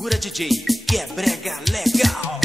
Segura DJ, que é brega legal.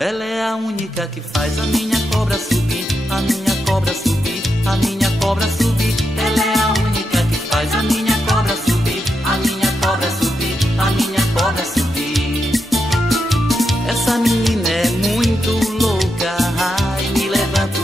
Ela é a única que faz a minha cobra subir, a minha cobra subir, a minha cobra subir.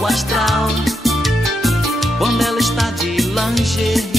astral. Quando ela está de lingerie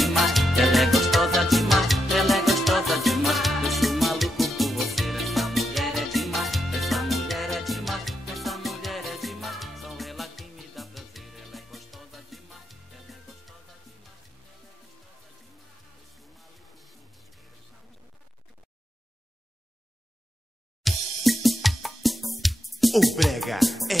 O Brega é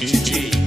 Repete, DJ,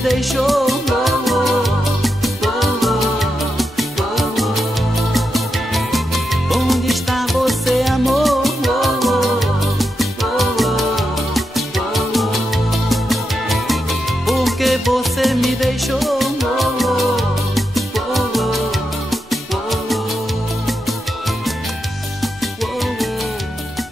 você me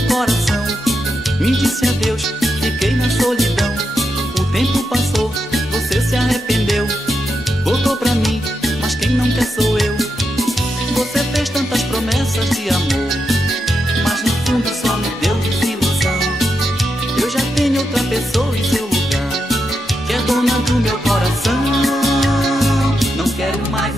meu coração. Me disse adeus,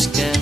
buscar.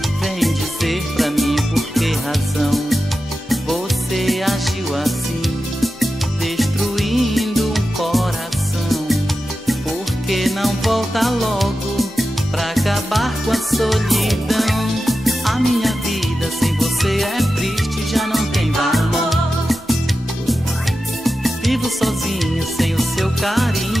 Vivo sozinho sem o seu carinho,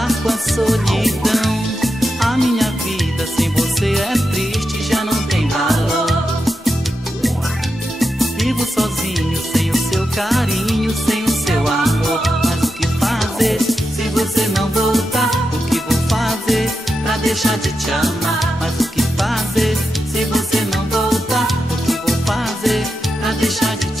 deixar de te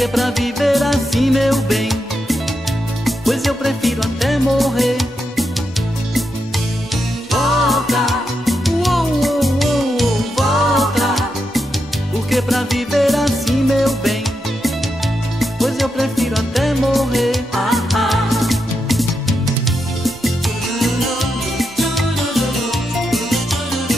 Porque pra viver assim, meu bem,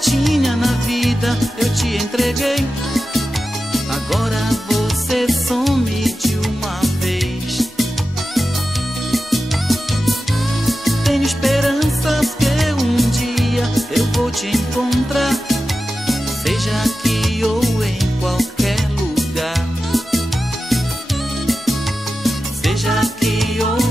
tinha na vida eu te entreguei.